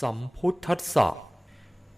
สัมพุทธัสสะ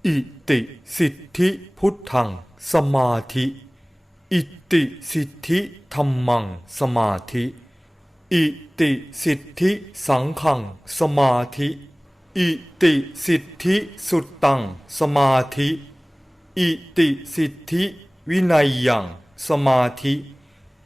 อิติสิทธิพุทธังสมาธิ อิติสิทธิธรรมังสมาธิ อิติสิทธิสังขังสมาธิ อิติสิทธิสุตตังสมาธิ อิติสิทธิวินัยยังสมาธิ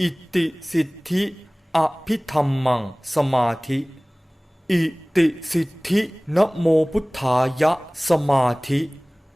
อิติสิทธิอภิธรรมังสมาธิ อิติสิทธินะโมพุทธายะสมาธิ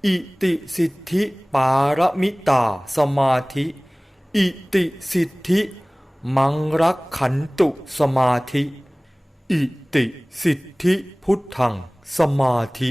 อิติสิทธิปารมิตาสมาธิ อิติสิทธิ มังรักขันตุสมาธิ อิติสิทธิพุทธังสมาธิ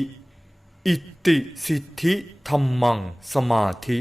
อิติสิทธิธรรมังสมาธิ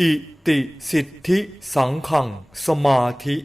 อิติสิทธิสังขังสมาธิ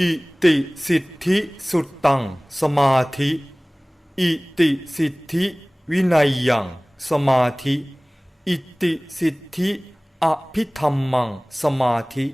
อิติสิทธิสุตตังสมาธิ อิติสิทธิวินัยยังสมาธิ อิติสิทธิอภิธรรมังสมาธิ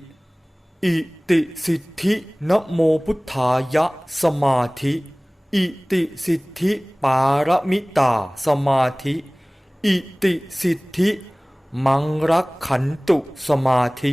อิติสิทธินโมพุทธายะสมาธิ อิติสิทธิปารมิตาสมาธิ อิติสิทธิมังรักขันตุสมาธิ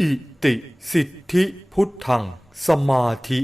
อิติสิทธิพุทธังสมาธิ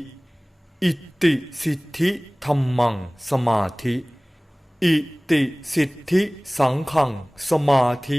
อิติสิทธิธรรมังสมาธิ อิติสิทธิสังขังสมาธิ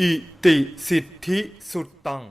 อิติสิทธิสุตตัง